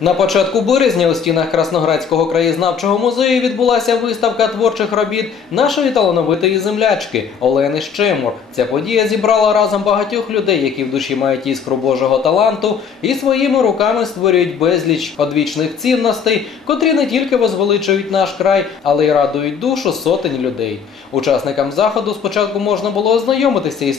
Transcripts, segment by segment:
На початку березня у стінах Красноградського краєзнавчого музею відбулася виставка творчих робіт нашої талановитої землячки Олени Щемур. Ця подія зібрала разом багатьох людей, які в душі мають іскру Божого таланту, і своїми руками створюють безліч одвічних цінностей, котрі не тільки возвеличують наш край, але й радують душу сотень людей. Учасникам заходу спочатку можна було ознайомитися із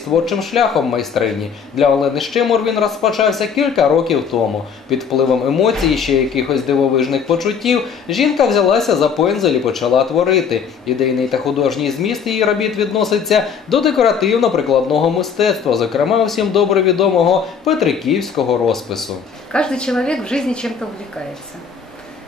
творчим шляхом майстрині. Для Олени Щемур він розпочався кілька років тому. Під впливом емоцій і ще якихось дивовижних почуттів жінка взялася за пензель і почала творити. Ідейний та художній зміст її робіт відноситься до декоративно-прикладного мистецтва, зокрема всім добре відомого петриківського розпису. Каждый человек в жизни чем-то увлекается.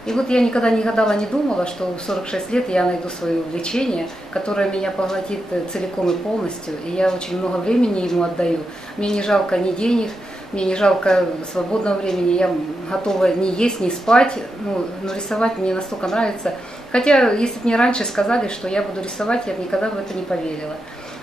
И вот я никогда не гадала, не думала, что в 46 лет я найду свое увлечение, которое меня поглотит э, целиком и полностью. И я очень много времени ему отдаю. Мне не жалко ни денег, мне не жалко свободного времени. Я готова не есть, не спать. Ну, но рисовать мне настолько нравится. Хотя, если бы мне раньше сказали, что я буду рисовать, я бы никогда в это не поверила.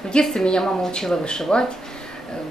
В детстве меня мама учила вышивать. Э,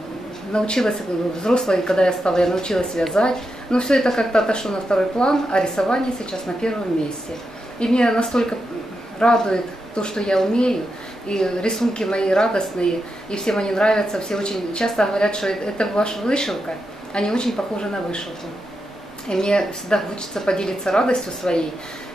Научилась, взрослой, когда я стала, я научилась вязать. Но все это как-то отошло на второй план, а рисование сейчас на первом месте. И мне настолько радует то, что я умею, и рисунки мои радостные, и всем они нравятся, все очень часто говорят, что это это ваша вышивка, они очень похожи на вышивку. И мне всегда хочется поделиться радостью своей,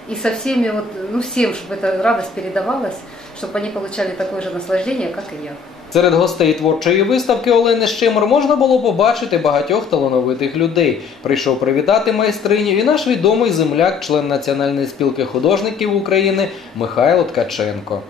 и со всеми, вот, ну всем, чтобы эта радость передавалась, чтобы они получали такое же наслаждение, как и я. Серед гостей творчої виставки Олени Щемур можна було побачити багатьох талановитих людей. Прийшов привітати майстриню і наш відомий земляк, член Національної спілки художників України Михайло Ткаченко.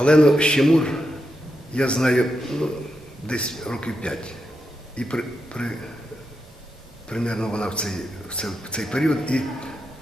Олену Щемур я знаю ну, десь років п'ять. І при, при, примерно вона в цей, в, цей, в цей період і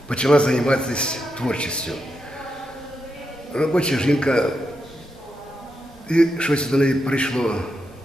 почала займатися творчістю. Робоча жінка, і щось до неї прийшло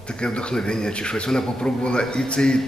таке вдохновення чи щось. Вона попробувала і це їй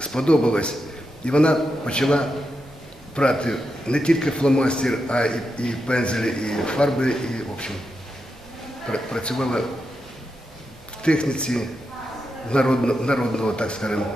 сподобалось. І вона почала прати не тільки фломастер, а і, і пензелі, і фарби, і, в общем, пра- працювала в техніці народного, народного так скажемо,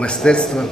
мистецтва.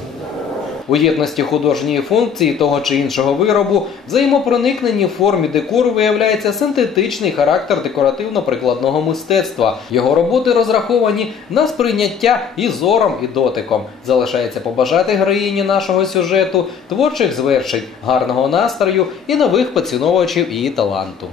У єдності художньої функції того чи іншого виробу, взаємопроникненні в формі декору виявляється синтетичний характер декоративно-прикладного мистецтва. Його роботи розраховані на сприйняття і зором, і дотиком. Залишається побажати героїні нашого сюжету творчих звершень, гарного настрою і нових поціновувачів її таланту.